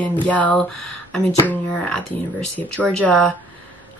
Danielle. I'm a junior at the University of Georgia.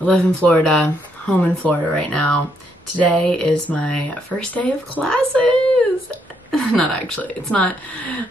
I live in Florida, home in Florida right now. Today is my first day of classes. not actually, it's not.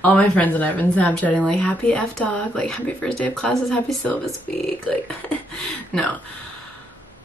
All my friends and I have been Snapchatting like happy FDOC, like happy first day of classes, happy syllabus week. Like, no.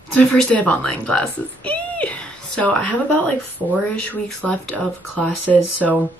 It's my first day of online classes. Eee! So I have about like four-ish weeks left of classes. So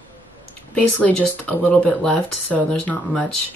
basically just a little bit left. So there's not much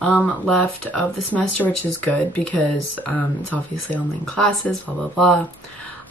um, left of the semester, which is good because um, it's obviously online classes, blah, blah, blah.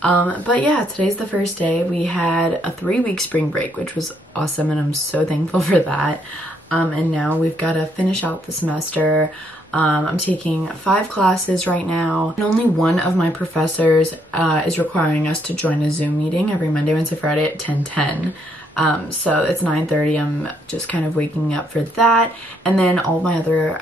Um, but yeah, today's the first day. We had a three week spring break, which was awesome, and I'm so thankful for that. Um, and now we've got to finish out the semester. Um, I'm taking five classes right now, and only one of my professors uh, is requiring us to join a Zoom meeting every Monday, Wednesday, Friday at 10 10. Um, so it's 9.30, I'm just kind of waking up for that. And then all my other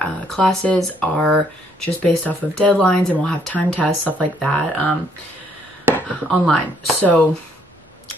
uh, classes are just based off of deadlines and we'll have time tests, stuff like that um, online. So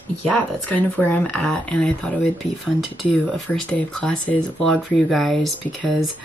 yeah, that's kind of where I'm at. And I thought it would be fun to do a first day of classes vlog for you guys because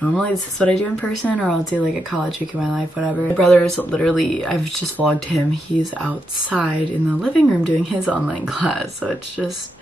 normally this is what I do in person or I'll do like a college week in my life, whatever. My brother is literally, I've just vlogged him. He's outside in the living room doing his online class. So it's just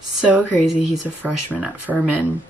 so crazy. He's a freshman at Furman.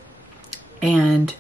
And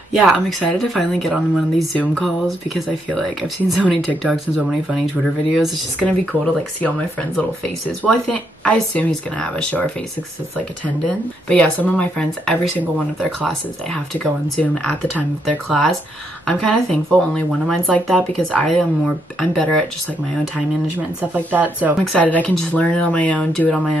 yeah, I'm excited to finally get on one of these Zoom calls because I feel like I've seen so many TikToks and so many funny Twitter videos. It's just gonna be cool to like see all my friends' little faces. Well, I think, I assume he's gonna have a show our faces because it's like attendance. But yeah, some of my friends, every single one of their classes, they have to go on Zoom at the time of their class. I'm kind of thankful only one of mine's like that because I am more, I'm better at just like my own time management and stuff like that. So I'm excited I can just learn it on my own, do it on my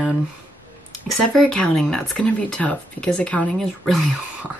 own. Except for accounting, that's gonna be tough because accounting is really hard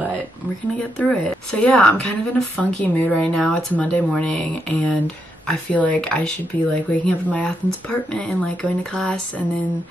but we're gonna get through it. So yeah, I'm kind of in a funky mood right now. It's a Monday morning and I feel like I should be like waking up in my Athens apartment and like going to class and then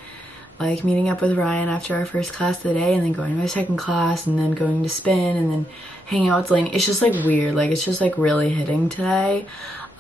like meeting up with Ryan after our first class of the day and then going to my second class and then going to spin and then hanging out with Lane. It's just like weird. Like it's just like really hitting today.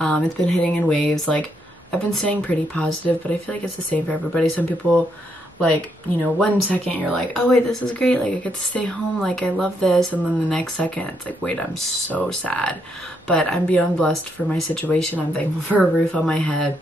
Um, it's been hitting in waves. Like I've been staying pretty positive, but I feel like it's the same for everybody. Some people like you know one second you're like oh wait this is great. Like i get to stay home. Like i love this. And then the next second it's like wait i'm so sad. But i'm beyond blessed for my situation. I'm thankful for a roof on my head.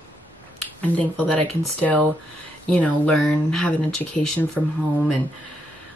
I'm thankful that i can still you know learn have an education from home and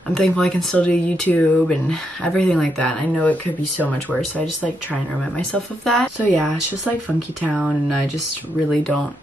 i'm thankful i can still do youtube and everything like that i know it could be so much worse so i just like try and remind myself of that so yeah it's just like funky town and i just really don't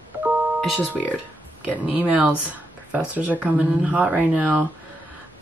it's just weird getting emails professors are coming in hot right now.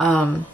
Um,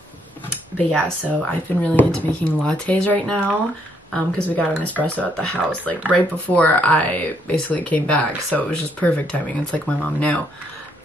but yeah, so I've been really into making lattes right now because um, we got an espresso at the house like right before I basically came back. So it was just perfect timing. It's like my mom knew.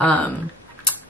Um,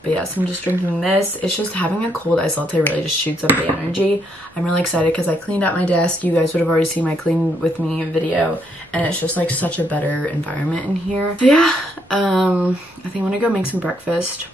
but yes, yeah, so I'm just drinking this. It's just having a cold ice latte really just shoots up the energy. I'm really excited because I cleaned out my desk. You guys would have already seen my clean with me video. And it's just like such a better environment in here. So yeah, um, I think I'm gonna go make some breakfast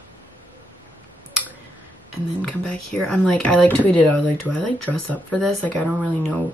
and then come back here. I'm like, I like tweeted, I was like, do I like dress up for this? Like, I don't really know.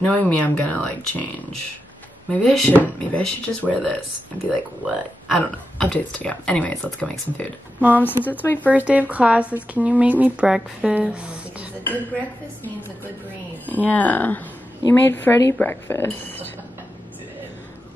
Knowing me, I'm gonna like change. Maybe I shouldn't. Maybe I should just wear this and be like, what? I don't know. Updates to go. Anyways, let's go make some food. Mom, since it's my first day of classes, can you make me breakfast? No, because a good breakfast means a good brain. Yeah. You made Freddie breakfast.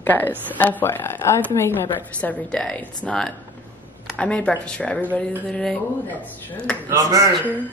Guys, FYI, I've been making my breakfast every day. It's not I made breakfast for everybody the other day. Oh, that's true. This true.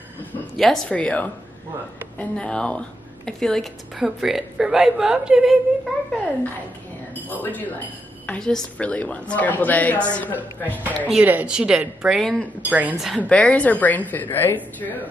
yes, for you. What? And now I feel like it's appropriate for my mom to make me breakfast. I can. What would you like? I just really want well, scrambled I eggs. Already put fresh berries. You did. She did. Brain, brains, berries are brain food, right? It's true.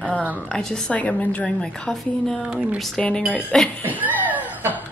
Um, I just like I'm enjoying my coffee now, and you're standing right there.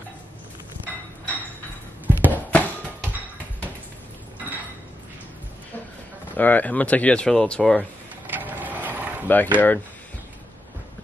All right, I'm gonna take you guys for a little tour. Backyard.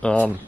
Um,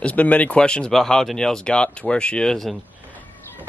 there's been many questions about how Danielle's got to where she is, and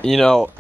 you know,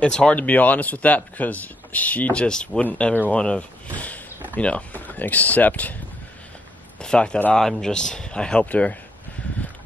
it's hard to be honest with that because she just wouldn't ever want to, you know, accept the fact that I'm just I helped her,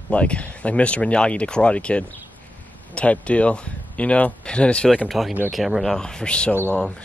like like Mr. Miyagi, the Karate Kid, type deal, you know. And I just feel like I'm talking to a camera now for so long.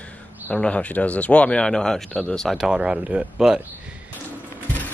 I don't know how she does this. Well, I mean, I know how she does this. I taught her how to do it, but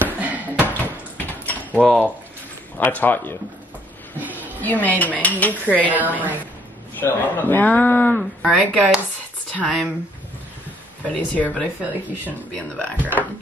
well, I taught you. You made me. You created Oh me. my Yum. All right, guys, it's time. Freddie's here, but I feel like you shouldn't be in the background.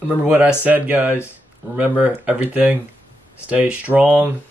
Remember what I said, guys. Remember everything. Stay strong.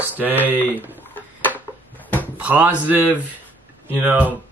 Stay positive. You know,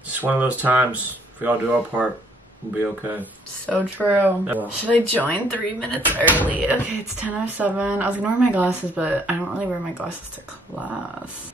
it's one of those times. If we all do our part, we'll be okay. So true. Should I join three minutes early? Okay, it's 10.07. I was gonna wear my glasses, but I don't really wear my glasses to class.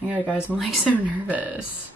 Oh my god, guys, I'm like so nervous.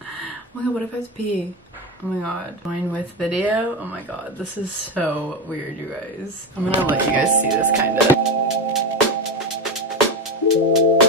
Oh my god, what if I have to pee? Oh my god. Join with video? Oh my god, this is so weird, you guys. I'm gonna let you guys see this kind of.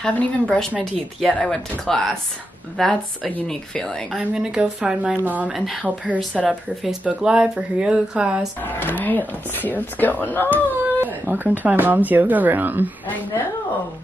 Haven't even brushed my teeth yet. I went to class. That's a unique feeling. I'm gonna go find my mom and help her set up her Facebook Live for her yoga class. All right, let's see what's going on. Welcome to my mom's yoga room. I know.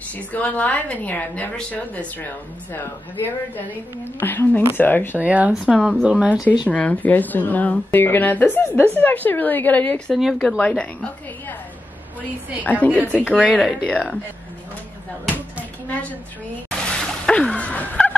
She's going live in here. I've never showed this room. So, have you ever done anything in here? I don't think so, actually. Yeah, this is my mom's little meditation room. If you guys didn't know, so you're gonna. This is this is actually really a good idea because then you have good lighting. Okay, yeah. What do you think? I I'm think it's a be great here, idea. And they only have that little tiny. Can you imagine three?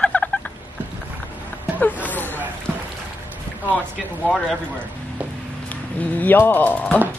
Oh, it's getting water everywhere. Y'all.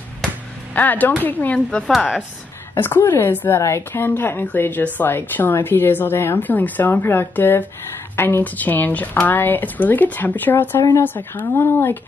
Ah, don't kick me into the fuss. As cool it is that I can technically just like chill in my PJs all day, I'm feeling so unproductive. I need to change. I it's really good temperature outside right now, so I kind of want to like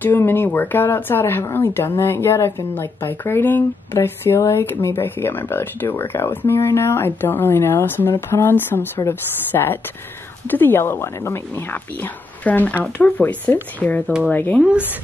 do a mini workout outside. I haven't really done that yet. I've been like bike riding, but I feel like maybe I could get my brother to do a workout with me right now. I don't really know, so I'm gonna put on some sort of set. I'll do the yellow one. It'll make me happy. From Outdoor Voices, here are the leggings.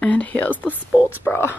And here's the sports bra.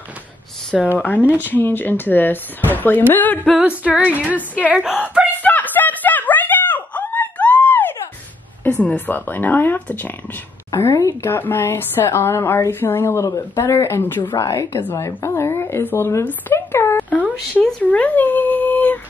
So I'm gonna change into this. Hopefully a mood booster. You scared? Freddie, stop, stop, stop right now! Oh my god! Isn't this lovely? Now I have to change. All right, got my set on. I'm already feeling a little bit better and dry because my brother is a little bit of a stinker. Oh, she's ready.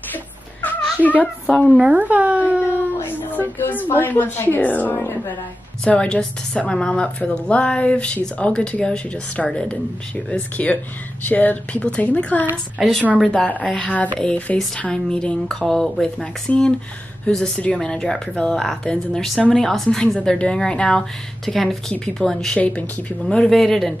She gets so nervous. I know So it goes fine once I get started, but I. So I just set my mom up for the live. She's all good to go. She just started and she was cute. She had people taking the class. I just remembered that I have a FaceTime meeting call with Maxine, who's a studio manager at Pravello Athens. And there's so many awesome things that they're doing right now to kind of keep people in shape and keep people motivated and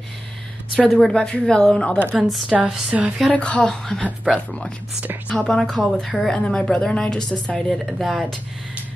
spread the word about Pravello and all that fun stuff. So I've got a call. I'm out of breath from walking up the stairs. Hop on a call with her, and then my brother and I just decided that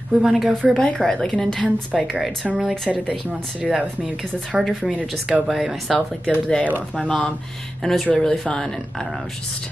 we want to go for a bike ride, like an intense bike ride. So I'm really excited that he wants to do that with me because it's harder for me to just go by myself. Like the other day, I went with my mom, and it was really really fun. And I don't know, it was just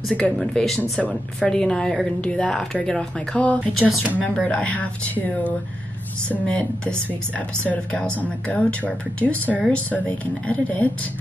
was a good motivation. So when Freddie and I are going to do that after I get off my call, I just remembered I have to submit this week's episode of Gals on the Go to our producers so they can edit it.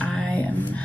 I am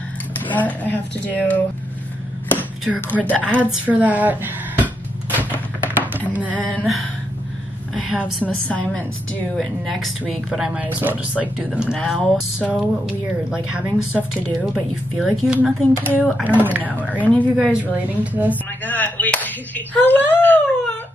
that I have to do. To record the ads for that. And then have some assignments due next week, but I might as well just like do them now. So weird, like having stuff to do, but you feel like you have nothing to do. I don't even know. Are any of you guys relating to this? Oh my god, wait. Hello!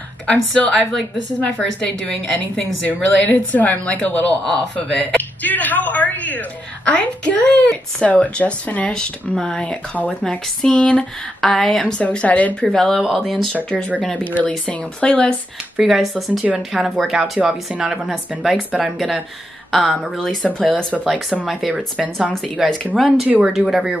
I'm still, I've like, this is my first day doing anything Zoom related, so I'm like a little off of it. Dude, how are you? I'm good. So just finished my call with Maxine. I am so excited. Pravello, all the instructors, we're gonna be releasing a playlist for you guys to listen to and kind of work out to. Obviously not everyone has spin bikes, but I'm gonna um, release some playlists with like some of my favorite spin songs that you guys can run to or do whatever your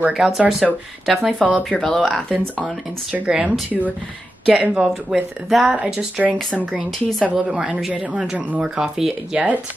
workouts are. So definitely follow Pravello Athens on Instagram to get involved with that. I just drank some green tea, so I have a little bit more energy. I didn't want to drink more coffee yet.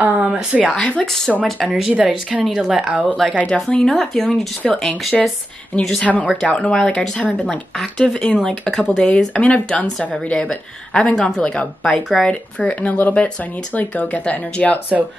Um, so yeah, I have like so much energy that I just kind of need to let out. Like I definitely, you know that feeling when you just feel anxious and you just haven't worked out in a while. Like I just haven't been like active in like a couple days. I mean, I've done stuff every day, but I haven't gone for like a bike ride for in a little bit. So I need to like go get that energy out. So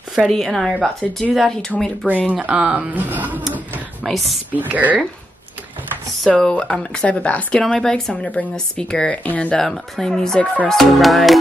Freddie and I are about to do that. He told me to bring um my speaker. So um, because I have a basket on my bike, so I'm gonna bring this speaker and um, play music for us to ride.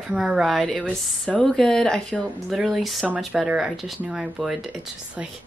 Got back from our ride. It was so good. I feel literally so much better. I just knew I would. It's just like,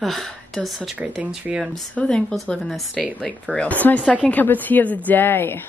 ugh, it does such great things for you. I'm so thankful to live in this state, like for real. It's my second cup of tea of the day.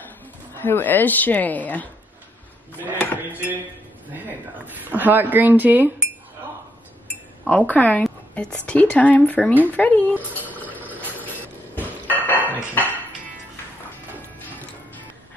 Who is she? green tea. Hot green tea? Okay. It's tea time for me and Freddie. Thank you.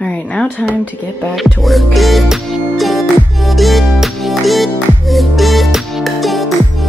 All right, now time to get back to work.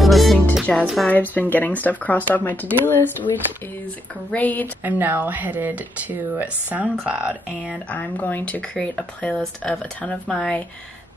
Listening to jazz vibes, been getting stuff crossed off my to-do list, which is great. I'm now headed to SoundCloud and I'm going to create a playlist of a ton of my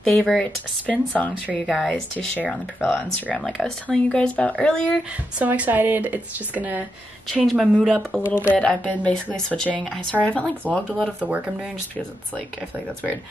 favorite spin songs for you guys to share on the Pravella Instagram like I was telling you guys about earlier. So I'm excited. It's just gonna change my mood up a little bit. I've been basically switching. I sorry I haven't like vlogged a lot of the work I'm doing just because it's like I feel like that's weird.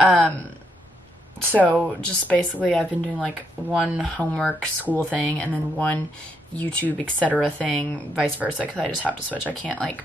Um so just basically I've been doing like one homework school thing and then one YouTube etc thing vice versa because I just have to switch. I can't like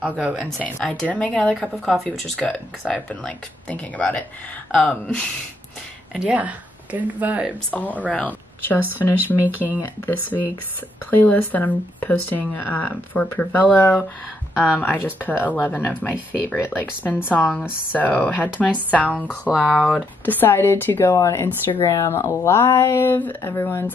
I'll go insane. I didn't make another cup of coffee, which is good because I've been like thinking about it. Um, and yeah, good vibes all around. Just finished making this week's playlist that I'm posting um, for Pervello. Um, I just put 11 of my favorite like spin songs. So head to my SoundCloud. Decided to go on Instagram live. Everyone's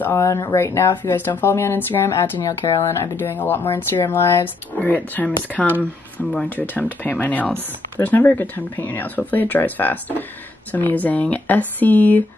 on right now. If you guys don't follow me on Instagram, at Danielle Carolan. I've been doing a lot more Instagram lives. All right, the time has come. I'm going to attempt to paint my nails. There's never a good time to paint your nails. Hopefully it dries fast. So I'm using Essie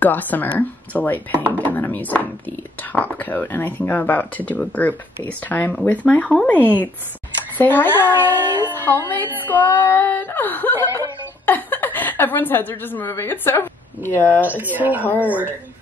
Gossamer. It's a light pink. And then I'm using the top coat. And I think I'm about to do a group FaceTime with my homemates. Say hi, guys. Homemate squad. Everyone's heads are just moving. It's so... Yeah, it's so hard.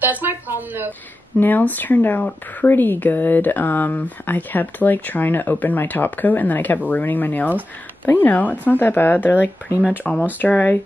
That's my problem though. Nails turned out pretty good. Um, I kept like trying to open my top coat and then I kept ruining my nails. But you know, it's not that bad. They're like pretty much almost dry.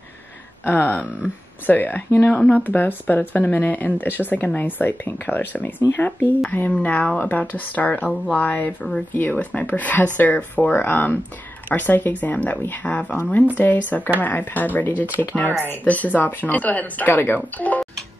Um, so yeah, you know, I'm not the best, but it's been a minute and it's just like a nice light pink color, so it makes me happy. I am now about to start a live review with my professor for um, our psych exam that we have on Wednesday. So I've got my iPad ready to take notes. right. This is optional. Go ahead and start. Gotta go.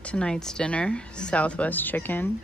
Tonight's dinner, Southwest chicken.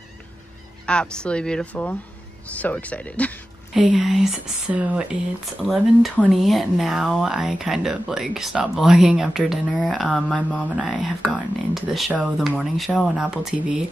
Absolutely beautiful. So excited. Hey guys, so it's 11:20 now. I kind of like stopped vlogging after dinner. Um, my mom and I have gotten into the show, The Morning Show on Apple TV.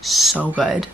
So good.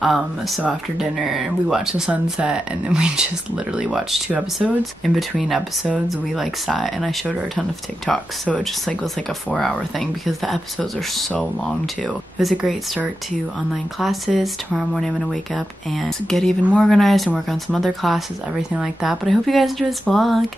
Um, so after dinner, we watched the sunset and then we just literally watched two episodes. In between episodes, we like sat and I showed her a ton of TikToks. So it just like was like a four hour thing because the episodes are so long too. It was a great start to online classes. Tomorrow morning I'm gonna wake up and get even more organized and work on some other classes, everything like that. But I hope you guys enjoy this vlog.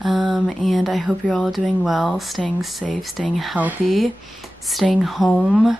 Um, and I hope you're all doing well, staying safe, staying healthy, staying home.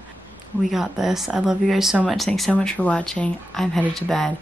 We got this. I love you guys so much. Thanks so much for watching. I'm headed to bed,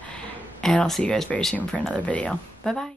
and I'll see you guys very soon for another video. Bye bye.